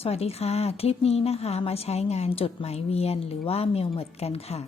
สวัสดีค่ะ คลิปนี้นะคะมาใช้งานจดหมายเวียนหรือว่าเมลเมดกันค่ะ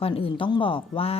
ก่อนอื่นต้องบอกว่า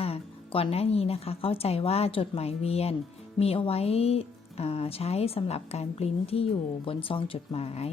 ก่อนหน้านี้นะคะ เข้าใจว่าจดหมายเวียน มีเอาไว้ใช้สำหรับการปริ้นที่อยู่บนซองจดหมาย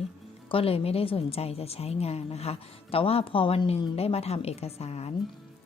ก็เลยไม่ได้สนใจจะใช้งานนะคะ แต่ว่าพอวันหนึ่งได้มาทำเอกสาร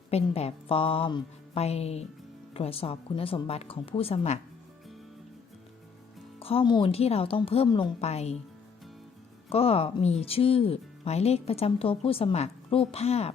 เป็นแบบฟอร์ม ไปตรวจสอบคุณสมบัติของผู้สมัคร ข้อมูลที่เราต้องเพิ่มลงไป ก็มีชื่อหมายเลขประจำตัวผู้สมัครรูปภาพ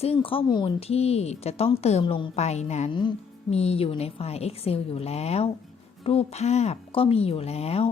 ซึ่งข้อมูลที่จะต้องเติมลงไปนั้น มีอยู่ในไฟล์ Excel อยู่แล้ว รูปภาพก็มีอยู่แล้ว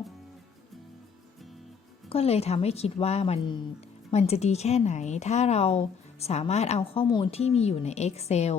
ก็เลยทำให้คิดว่ามันมันจะดีแค่ไหนถ้าเราสามารถเอาข้อมูลที่มีอยู่ใน Excel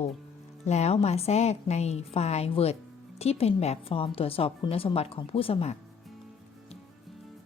แล้วมาแทรกในไฟล์ Word ที่เป็นแบบฟอร์มตรวจสอบคุณสมบัติของผู้สมัคร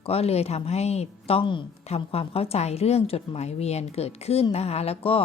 ก็เลยทำให้ต้องทำความเข้าใจเรื่องจดหมายเวียนเกิดขึ้นนะคะ แล้วก็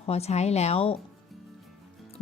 พอใช้แล้ว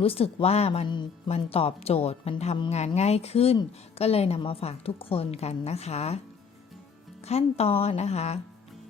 รู้สึกว่ามันมันตอบโจทย์มันทำงานง่ายขึ้น ก็เลยนำมาฝากทุกคนกันนะคะ ขั้นตอนนะคะ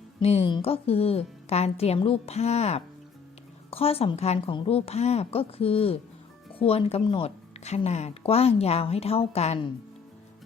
1. ก็คือการเตรียมรูปภาพ ข้อสำคัญของรูปภาพก็คือ ควรกำหนดขนาดกว้างยาวให้เท่ากัน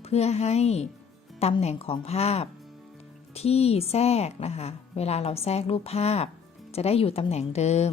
เพื่อให้ ตำแหน่งของภาพ ที่แทรกนะคะ เวลาเราแทรกรูปภาพ จะได้อยู่ตำแหน่งเดิม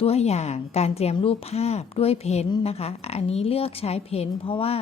ตัวอย่างการเตรียมรูปภาพด้วยเพ้นท์นะคะ อันนี้เลือกใช้เพ้นท์เพราะว่า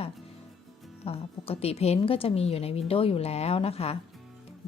ปกติเพ้นท์ก็จะมีอยู่ใน Windows อยู่แล้วนะคะ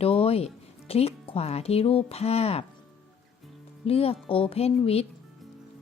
โดยคลิกขวาที่รูปภาพ เลือก Open with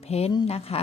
Pen นะคะ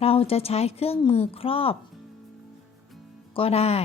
เราจะใช้เครื่องมือครอบ ก็ได้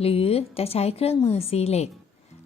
หรือจะใช้เครื่องมือ Select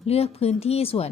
เลือกพื้นที่ส่วน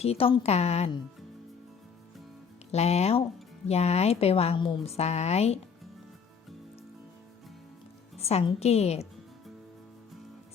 ที่ต้องการ แล้วย้ายไปวางมุมซ้าย สังเกต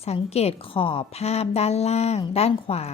สังเกตขอบภาพด้านล่าง ด้านขวา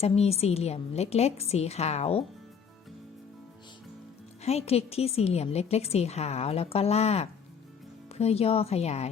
จะมีสี่เหลี่ยมเล็กๆ สีขาว ให้คลิกที่สี่เหลี่ยมเล็กๆ สีขาวแล้วก็ลาก เพื่อย่อขยาย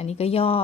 อันนี้ก็ย่อ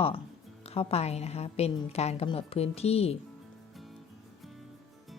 เข้าไปนะคะ เป็นการกำหนดพื้นที่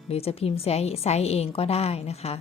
หรือจะพิมพ์ไซส์ไซส์เองก็ได้นะคะ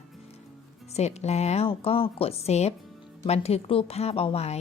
เสร็จแล้วก็กดเซฟบันทึกรูปภาพเอาไว้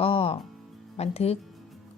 ก็บันทึก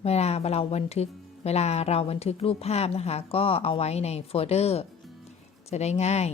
เวลาเราบันทึกเวลาเราบันทึกรูปภาพนะคะ ก็เอาไว้ในโฟลเดอร์ จะได้ง่าย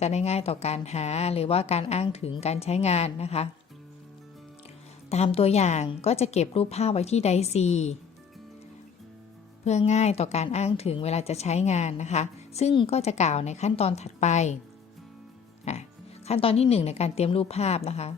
จะได้ง่ายต่อการหาหรือว่าการอ้างถึงการใช้งานนะคะ ตามตัวอย่างก็จะเก็บรูปภาพไว้ที่ไดซีเพื่อง่ายต่อการอ้างถึงเวลาจะใช้งานนะคะ ซึ่งก็จะกล่าวในขั้นตอนถัดไป ขั้นตอนที่ 1 ในการเตรียมรูปภาพนะคะ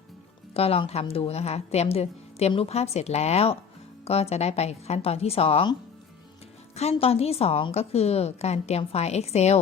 ก็ลองทำดูนะคะ เตรียมเตรียมรูปภาพเสร็จแล้ว ก็จะได้ไปขั้นตอนที่ 2 ขั้นตอนที่ 2 ก็คือการเตรียมไฟล์ Excel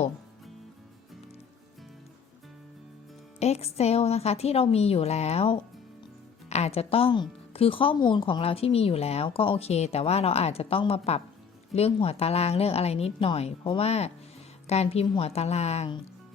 Excel นะคะที่เรามีอยู่แล้ว อาจจะต้องคือข้อมูลของเราที่มีอยู่แล้วก็โอเค แต่ว่าเราอาจจะต้องมาปรับเรื่องหัวตารางเรื่องอะไรนิดหน่อย เพราะว่าการพิมพ์หัวตาราง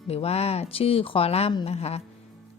หรือว่าชื่อคอลัมน์นะคะ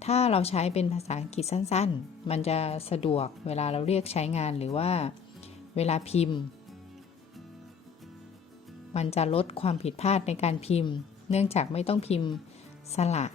ถ้าเราใช้เป็นภาษาอังกฤษสั้น ๆ มันจะสะดวกเวลาเราเรียกใช้งานหรือว่าเวลาพิมพ์ มันจะลดความผิดพลาดในการพิมพ์ เนื่องจากไม่ต้องพิมพ์สระ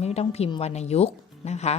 ไม่ต้องพิมพ์วรรณยุกต์นะคะ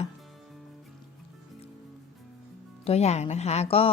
ตัวอย่างนะคะก็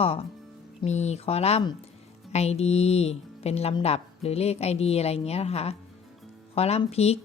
มีคอลัมน์ ID เป็นลำดับหรือเลข ID อะไรเงี้ยนะคะ คอลัมน์พิก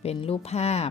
เป็นรูปภาพ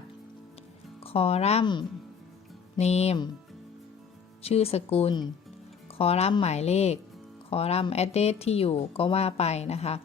คอลัมน์ name ชื่อสกุล คอลัมน์หมายเลข คอลัมน์ address ที่อยู่ก็ว่าไปนะคะ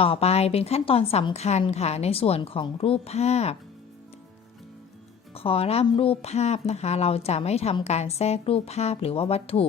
ต่อไปเป็นขั้นตอนสำคัญค่ะในส่วนของรูปภาพ คอลัมน์รูปภาพนะคะ เราจะไม่ทำการแทรกรูปภาพหรือว่าวัตถุ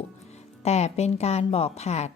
แต่เป็นการบอกผาด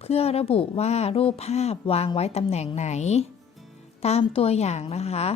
เพื่อระบุว่ารูปภาพวางไว้ตำแหน่งไหน ตามตัวอย่างนะคะ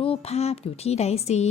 รูปภาพอยู่ที่ไดซี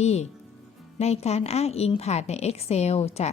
ในการอ้างอิงผาดใน Excel จะ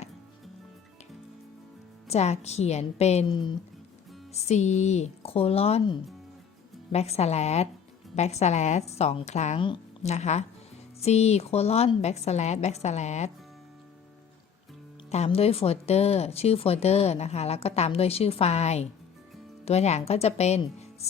จะเขียนเป็น C colon backslash backslash สองครั้งนะคะ c colon backslash backslash ตามด้วยโฟลเดอร์ชื่อโฟลเดอร์นะคะ แล้วก็ตามด้วยชื่อไฟล์ ตัวอย่างก็จะเป็น c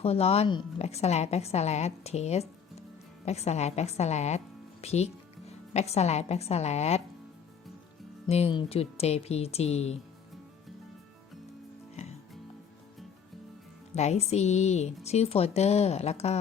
colon backslash backslash test backslash backslash pic backslash backslash 1.jpg ไดซีชื่อโฟลเดอร์ แล้วก็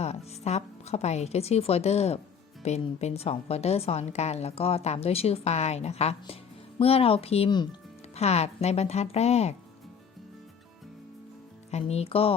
ซับเข้าไปก็ชื่อโฟลเดอร์ เป็นเป็น2โฟลเดอร์ซ้อนกัน แล้วก็ตามด้วยชื่อไฟล์นะคะ เมื่อเราพิมพ์ผ่านในบรรทัดแรก อันนี้ก็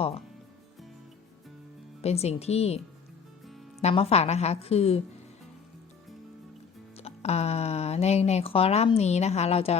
เป็นสิ่งที่นำมาฝากนะคะ คืออในในคอลัมน์นี้นะคะ เราจะ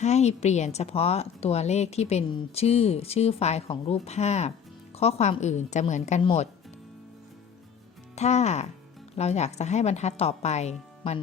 ให้เปลี่ยนเฉพาะตัวเลขที่เป็นชื่อชื่อไฟล์ของรูปภาพ ข้อความอื่นจะเหมือนกันหมด ถ้า เราอยากจะให้บรรทัดต่อไป มัน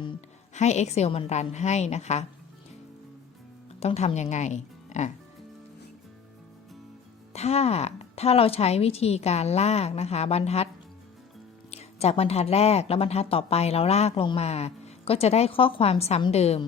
ให้ Excel มันรันให้นะคะ ต้องทำยังไงอะถ้าถ้าเราใช้วิธีการลากนะคะ บรรทัด จากบรรทัดแรกแล้วบรรทัดต่อไปเราลากลงมา ก็จะได้ข้อความซ้ำเดิม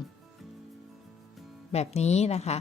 แบบนี้นะคะ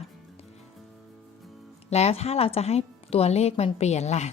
แล้วถ้าเราจะให้ตัวเลขมันเปลี่ยนล่ะ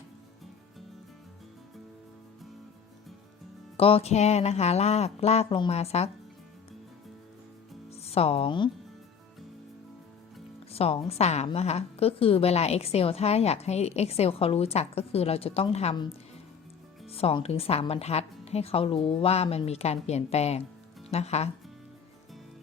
ก็แค่นะคะลากลากลงมาสัก 2 2 3นะคะ ก็คือเวลา Excel ถ้าอยากให้ Excel เขารู้จักก็คือเราจะต้องทำ2ถึง3บรรทัด ให้เขารู้ว่ามันมีการเปลี่ยนแปลงนะคะ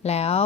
แล้ว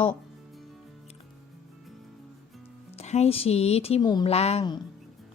ให้ชี้ที่มุมล่าง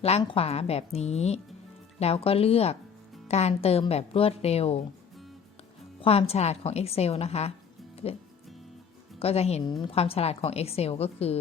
ล่างขวาแบบนี้ แล้วก็เลือกการเติมแบบรวดเร็ว ความฉลาดของ Excel นะคะ ก็จะเห็นความฉลาดของ Excel ก็คือ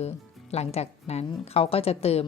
หลังจากนั้นเขาก็จะเติม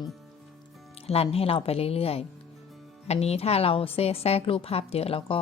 รันให้เราไปเรื่อยๆ อันนี้ถ้าเราแทรกรูปภาพเยอะแล้วก็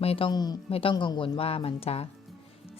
ไม่ต้องไม่ต้องกังวลว่ามันจะ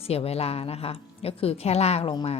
เสียเวลานะคะ ก็คือแค่ลากลงมา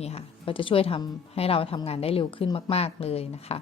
นี่ค่ะ ก็จะช่วยทำให้เราทำงานได้เร็วขึ้นมาก ๆ เลยนะคะ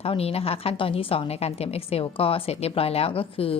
เท่านี้นะคะขั้นตอนที่ 2 ในการเตรียม Excel ก็เสร็จเรียบร้อยแล้วก็คือ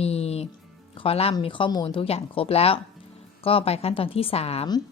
มีคอลัมน์มีข้อมูลทุกอย่างครบแล้ว ก็ไปขั้นตอนที่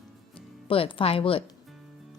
3 เปิดไฟล์ Word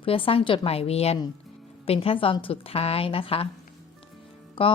เพื่อสร้างจดหมายเวียน เป็นขั้นตอนสุดท้ายนะคะ ก็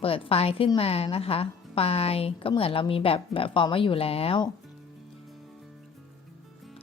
เปิดไฟล์ขึ้นมานะคะ ไฟล์ก็เหมือนเรามีแบบแบบฟอร์มไว้อยู่แล้ว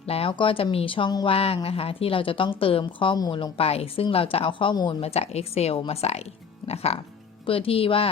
แล้วก็จะมีช่องว่างนะคะ ที่เราจะต้องเติมข้อมูลลงไป ซึ่งเราจะเอาข้อมูลมาจาก Excel มาใส่นะคะ เพื่อที่ว่า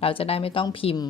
เราจะได้ไม่ต้องพิมพ์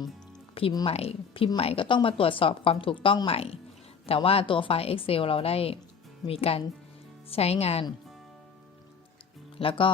พิมพ์ใหม่ พิมพ์ใหม่ก็ต้องมาตรวจสอบความถูกต้องใหม่ แต่ว่าตัวไฟล์ Excel เราได้มีการใช้งาน แล้วก็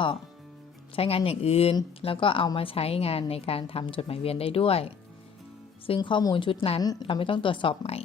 ใช้งานอย่างอื่น แล้วก็เอามาใช้งานในการทำจดหมายเวียนได้ด้วย ซึ่งข้อมูลชุดนั้นเราไม่ต้องตรวจสอบใหม่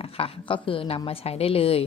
นะคะ ก็คือนำมาใช้ได้เลย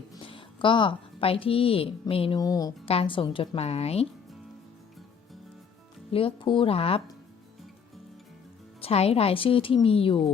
ก็ไปที่เมนูการส่งจดหมาย เลือกผู้รับ ใช้รายชื่อที่มีอยู่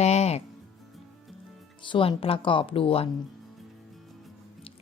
แทรก ส่วนประกอบด่วน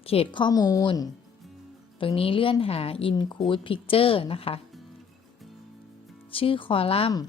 เขตข้อมูล ตรงนี้เลื่อนหา include picture นะคะ ชื่อคอลัมน์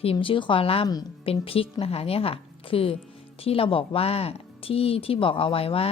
พิมพ์ชื่อคอลัมน์เป็นพิกนะคะ เนี่ยค่ะ คือที่เราบอกว่าที่ที่บอกเอาไว้ว่า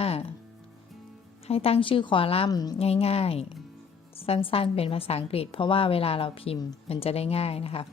ให้ตั้งชื่อคอลัมน์ง่าย ๆ สั้นๆ เป็นภาษาอังกฤษ เพราะว่าเวลาเราพิมพ์มันจะได้ง่ายนะคะ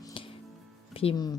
พิมพ์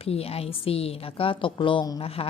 PIC แล้วก็ตกลงนะคะ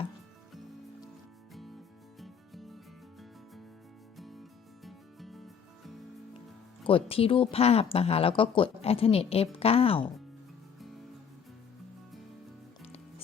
กดที่รูปภาพนะคะ แล้วก็กด Alternate F9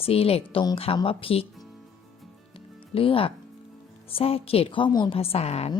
Select ตรงคำว่า Pick เลือกแทรกเขตข้อมูลผสาน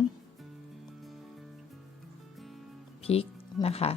Pick นะคะ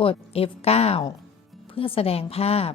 กด F9 พื่อแสดงภาพ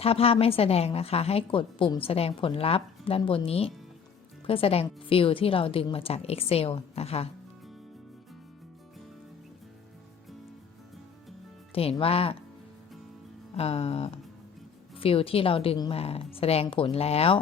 ถ้าภาพไม่แสดงนะคะ ให้กดปุ่มแสดงผลลัพธ์ ด้านบนนี้ เพื่อแสดงฟิลที่เราดึงมาจาก Excel นะคะจะเห็นว่าฟิลที่เราดึงมาแสดงผลแล้ว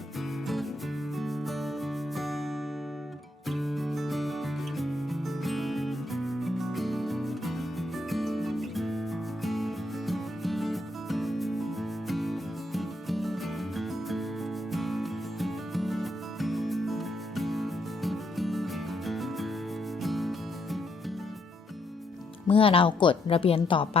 เมื่อเรากดระเบียนต่อไป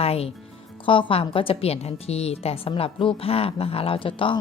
ข้อความก็จะเปลี่ยนทันที แต่สำหรับรูปภาพนะคะ เราจะต้อง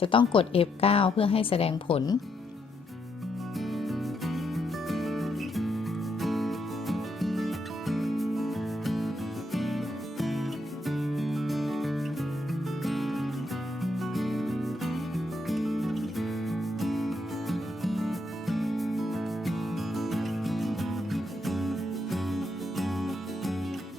จะต้องกด F9 เพื่อให้แสดงผล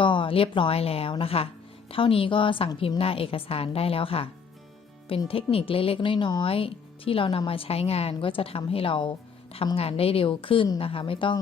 ก็เรียบร้อยแล้วนะคะ เท่านี้ก็สั่งพิมพ์หน้าเอกสารได้แล้วค่ะ เป็นเทคนิคเล็กๆ น้อยๆ ที่เรานำมาใช้งานก็จะทำให้เราทำงานได้เร็วขึ้นนะคะ ไม่ต้อง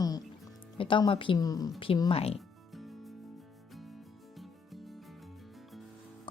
ไม่ต้องมาพิมพ์พิมพ์ใหม่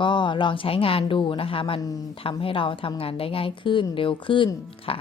ก็ลองใช้งานดูนะคะ มันทำให้เราทำงานได้ง่ายขึ้นเร็วขึ้นค่ะ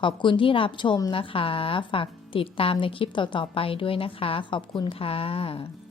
ขอบคุณที่รับชมนะคะ ฝากติดตามในคลิปต่อๆไปด้วยนะคะ ขอบคุณค่ะ